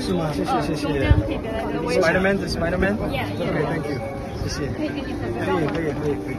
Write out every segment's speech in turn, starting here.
是吗？谢谢谢谢。Spiderman 是 Spiderman。OK，Thank you。谢谢。可以可以可以可以可以。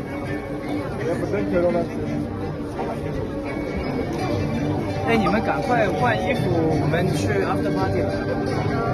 哎，你们赶快换衣服，我们去 after party 了。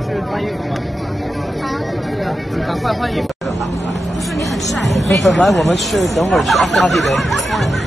去换衣服吗？啊。赶快换衣服。不是你很帅。来，我们去等会儿去 after party 呗。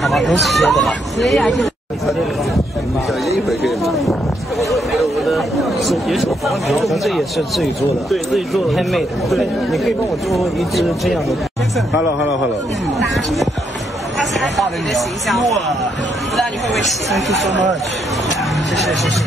好吧，等歇的了。可以啊。小心一会可以吗？我的手别手，咱这也是自己做的，对自己做的，handmade。对，你可以帮我做一只这样的。Hello，Hello，Hello。他是来画你的形象，不知道你会不会喜欢。Thank you so much。谢谢谢谢。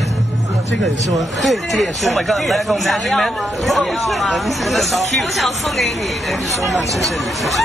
这个也是吗？对，这个也是。Oh my god，Lego Magic Man。我想送给你。Thank you so much，谢谢你，谢谢。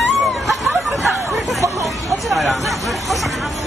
我知道了。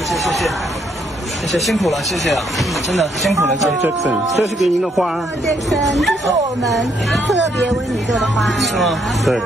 谢谢谢谢。谢谢辛苦了，谢谢了，真的辛苦了，这 Jackson，这是给您的花。Jackson，这是我们特别为你做的花。是吗？对。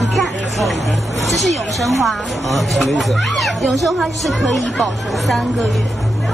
你看，这是永生花。啊，什么意思？永生花是可以保存三个月。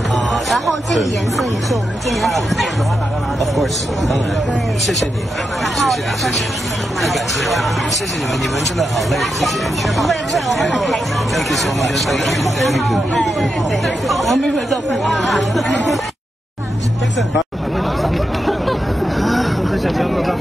啊。然后这个颜色也是我们今年的主题颜色。Of course，当然。对。谢谢你，谢谢你，谢谢，太感谢了，谢谢你们，你们真的好累，谢谢。不会不会，我们很开心。Thank you so much，Thank you。我没回照片。Jackson，我在小江路上。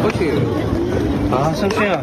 过去。啊，上去啊。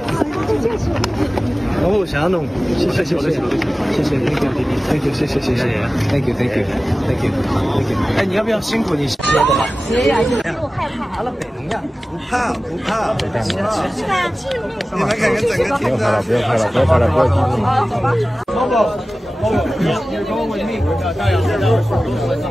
哦，想要弄，谢谢谢谢，谢谢，Thank you，Thank you，谢谢谢谢，Thank you，Thank you，Thank you，Thank you。哎，你要不要辛苦你歇的吧？谁呀？我害怕。好了，北农呀，不怕不怕。看，你们看看整个不要拍了，不要拍了，不要拍了，不要激动。好，走吧。Bobo，Bobo，你跟我问你，加油，加油，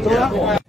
走呀。